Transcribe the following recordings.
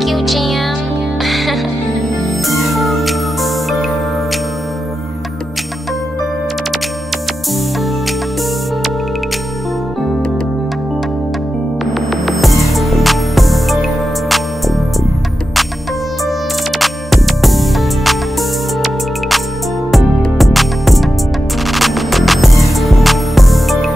Thank you, Jan.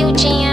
eu tinha